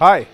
Hi,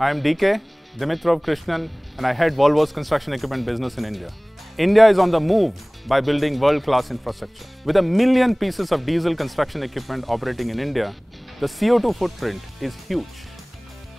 I am DK Dimitrov Krishnan and I head Volvo's construction equipment business in India. India is on the move by building world-class infrastructure. With a million pieces of diesel construction equipment operating in India, the CO2 footprint is huge.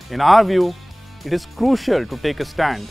In our view, it is crucial to take a stand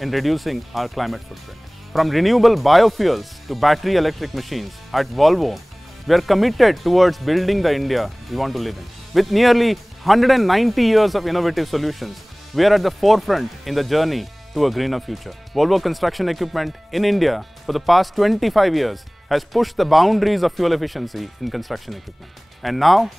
in reducing our climate footprint. From renewable biofuels to battery electric machines, at Volvo, we are committed towards building the India we want to live in. With nearly 190 years of innovative solutions, we are at the forefront in the journey to a greener future. Volvo Construction Equipment in India for the past 25 years has pushed the boundaries of fuel efficiency in construction equipment. And now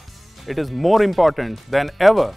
it is more important than ever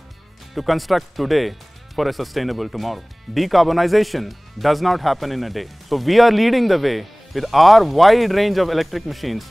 to construct today for a sustainable tomorrow. Decarbonization does not happen in a day. So we are leading the way with our wide range of electric machines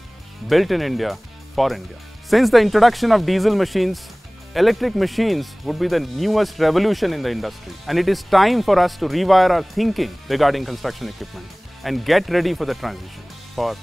built in India for India. Since the introduction of diesel machines, electric machines would be the newest revolution in the industry. And it is time for us to rewire our thinking regarding construction equipment and get ready for the transition, for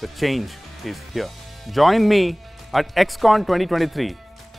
the change is here. Join me at EXCON 2023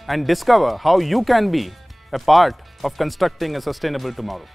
and discover how you can be a part of constructing a sustainable tomorrow.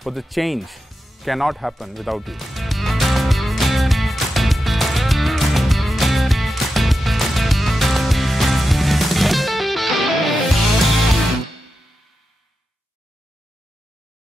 For the change cannot happen without you.